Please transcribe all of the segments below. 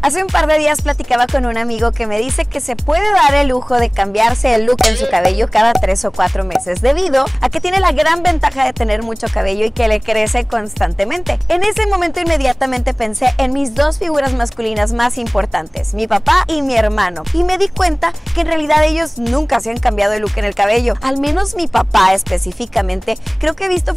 Hace un par de días platicaba con un amigo que me dice que se puede dar el lujo de cambiarse el look en su cabello cada tres o cuatro meses debido a que tiene la gran ventaja de tener mucho cabello y que le crece constantemente. En ese momento inmediatamente pensé en mis dos figuras masculinas más importantes, mi papá y mi hermano, y me di cuenta que en realidad ellos nunca se han cambiado el look en el cabello, al menos mi papá específicamente. Creo que he visto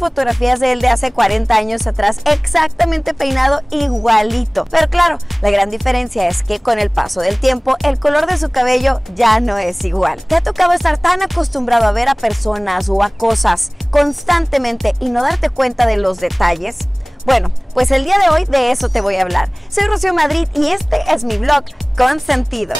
fotografías de él de hace 40 años atrás exactamente peinado igualito. Pero claro, la gran diferencia es que con el paso del tiempo el color de su cabello ya no es igual. ¿Te ha tocado estar tan acostumbrado a ver a personas o a cosas constantemente y no darte cuenta de los detalles? Bueno, pues el día de hoy de eso te voy a hablar. Soy Rocío Madrid y este es mi blog con sentido.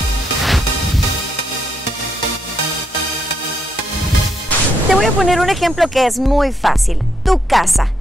Te voy a poner un ejemplo que es muy fácil. Tu casa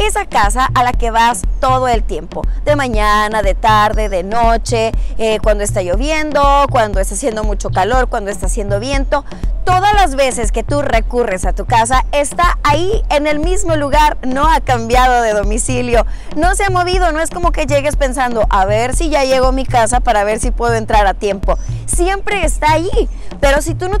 esa casa a la que vas todo el tiempo, de mañana, de tarde, de noche, eh, cuando está lloviendo, cuando está haciendo mucho calor, cuando está haciendo viento. Todas las veces que tú recurres a tu casa, está ahí en el mismo lugar, no ha cambiado de domicilio, no se ha movido, no es como que llegues pensando, a ver si ya llego a mi casa para ver si puedo entrar a tiempo. Siempre está ahí, pero si tú no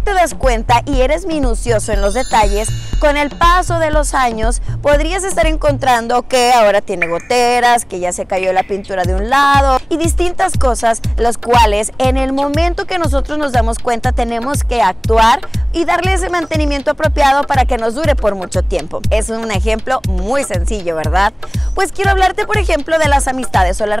te das cuenta y eres minucioso en los detalles, con el paso de los años podrías estar encontrando que ahora tiene goteras, que ya se cayó la pintura de un lado y distintas cosas, las cuales en el momento que nosotros nos damos cuenta tenemos que actuar y darle ese mantenimiento apropiado para que nos dure por mucho tiempo. Es un ejemplo muy sencillo, ¿verdad? Pues quiero hablarte, por ejemplo, de las amistades o las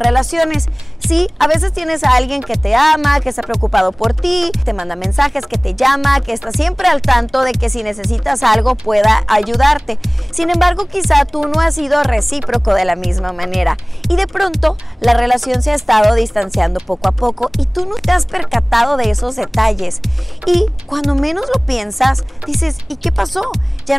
relaciones. Sí, a veces tienes a alguien que te ama, que está preocupado por ti, te manda mensajes, que te llama, que está siempre al tanto de que si necesitas algo pueda ayudarte. Sin embargo, quizá tú no has sido recíproco de la misma manera. Y de pronto la relación se ha estado distanciando poco a poco y tú no te has percatado de esos detalles. Y cuando menos lo piensas, dices, ¿y qué pasó? Ya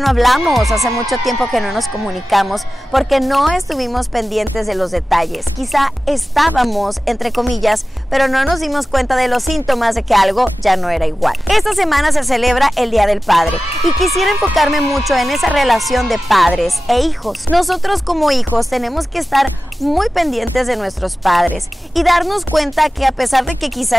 no hablamos, hace mucho tiempo que no nos comunicamos porque no estuvimos pendientes de los detalles. Quizá estábamos, entre comillas, pero no nos dimos cuenta de los síntomas de que algo ya no era igual. Esta semana se celebra el Día del Padre y quisiera enfocarme mucho en esa relación de padres e hijos. Nosotros como hijos tenemos que estar muy pendientes de nuestros padres y darnos cuenta que a pesar de que quizá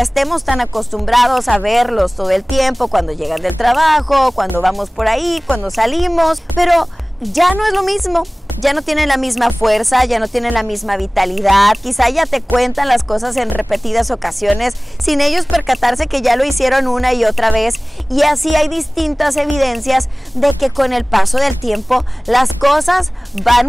estemos tan acostumbrados a verlos todo el tiempo, cuando llegan del trabajo, cuando vamos por ahí, cuando salimos, pero ya no es lo mismo. Ya no tienen la misma fuerza, ya no tienen la misma vitalidad, quizá ya te cuentan las cosas en repetidas ocasiones sin ellos percatarse que ya lo hicieron una y otra vez. Y así hay distintas evidencias de que con el paso del tiempo las cosas van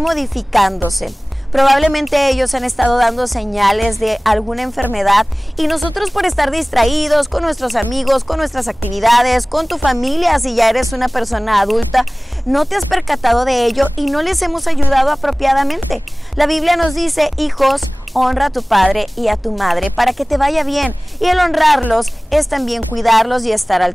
modificándose. Probablemente ellos han estado dando señales de alguna enfermedad y nosotros por estar distraídos con nuestros amigos, con nuestras actividades, con tu familia, si ya eres una persona adulta, no te has percatado de ello y no les hemos ayudado apropiadamente. La Biblia nos dice, hijos, honra a tu padre y a tu madre para que te vaya bien. Y el honrarlos es también cuidarlos y estar al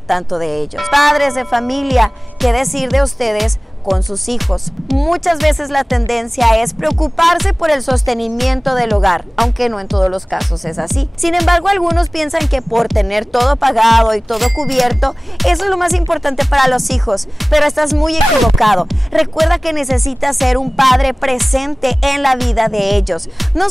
tanto de ellos. Padres de familia, ¿qué decir de ustedes? Con sus hijos. Muchas veces la tendencia es preocuparse por el sostenimiento del hogar, aunque no en todos los casos es así. Sin embargo, algunos piensan que por tener todo pagado y todo cubierto, eso es lo más importante para los hijos, pero estás muy equivocado. Recuerda que necesitas ser un padre presente en la vida de ellos. No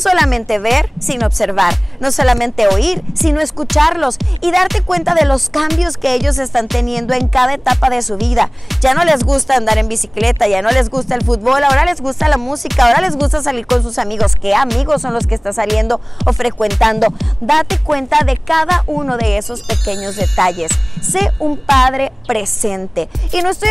solamente ver, sino observar. No solamente oír, sino escucharlos y darte cuenta de los cambios que ellos están teniendo en cada etapa de su vida. Ya no les gusta andar en bicicleta ya no les gusta el fútbol, ahora les gusta la música, ahora les gusta salir con sus amigos. ¿Qué amigos son los que está saliendo o frecuentando? Date cuenta de cada uno de esos pequeños detalles. Sé un padre presente. Y no estoy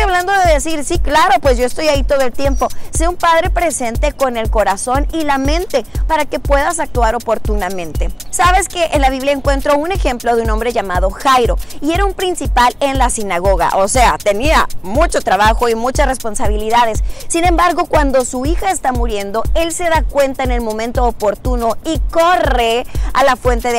hablando de decir, sí, claro, pues yo estoy ahí todo el tiempo. Sé un padre presente con el corazón y la mente para que puedas actuar oportunamente. Sabes que en la Biblia encuentro un ejemplo de un hombre llamado Jairo y era un principal en la sinagoga. O sea, tenía mucho trabajo y mucha responsabilidad responsabilidades. Sin embargo, cuando su hija está muriendo, él se da cuenta en el momento oportuno y corre a la fuente de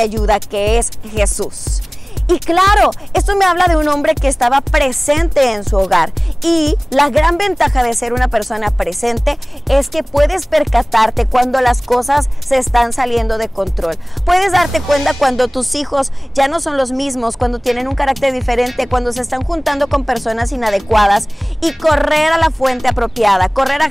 ayuda que es Jesús. Y claro, esto me habla de un hombre que estaba presente en su hogar. Y la gran ventaja de ser una persona presente es que puedes percatarte cuando las cosas se están saliendo de control. Puedes darte cuenta cuando tus hijos ya no son los mismos, cuando tienen un carácter diferente, cuando se están juntando con personas inadecuadas y correr a la fuente apropiada, correr a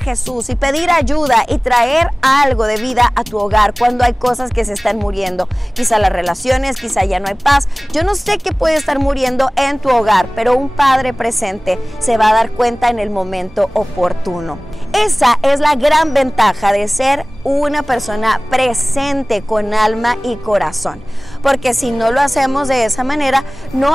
Jesús y pedir ayuda y traer algo de vida a tu hogar cuando hay cosas que se están muriendo. Quizá las relaciones, quizá ya no hay paz. Yo no sé qué puede estar muriendo en tu hogar, pero un padre presente se va a dar cuenta en el momento oportuno. Esa es la gran ventaja de ser una persona presente con alma y corazón. Porque si no lo hacemos de esa manera, no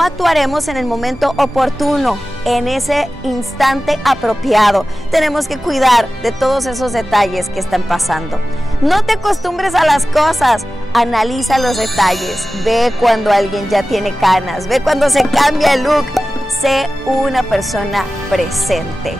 actuaremos en el momento oportuno, en ese instante apropiado. Tenemos que cuidar de todos esos detalles que están pasando. No te acostumbres a las cosas, analiza los detalles. Ve cuando alguien ya tiene canas, ve cuando se cambia el look. Sé una persona presente.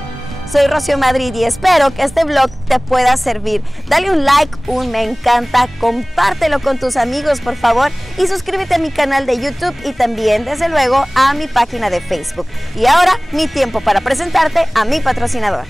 Soy Rocío Madrid y espero que este vlog te pueda servir. Dale un like, un me encanta, compártelo con tus amigos por favor y suscríbete a mi canal de YouTube y también desde luego a mi página de Facebook. Y ahora mi tiempo para presentarte a mi patrocinador.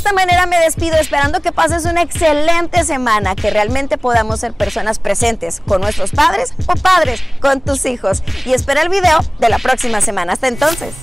Esta manera me despido esperando que pases una excelente semana, que realmente podamos ser personas presentes con nuestros padres o padres con tus hijos. Y espera el video de la próxima semana. Hasta entonces.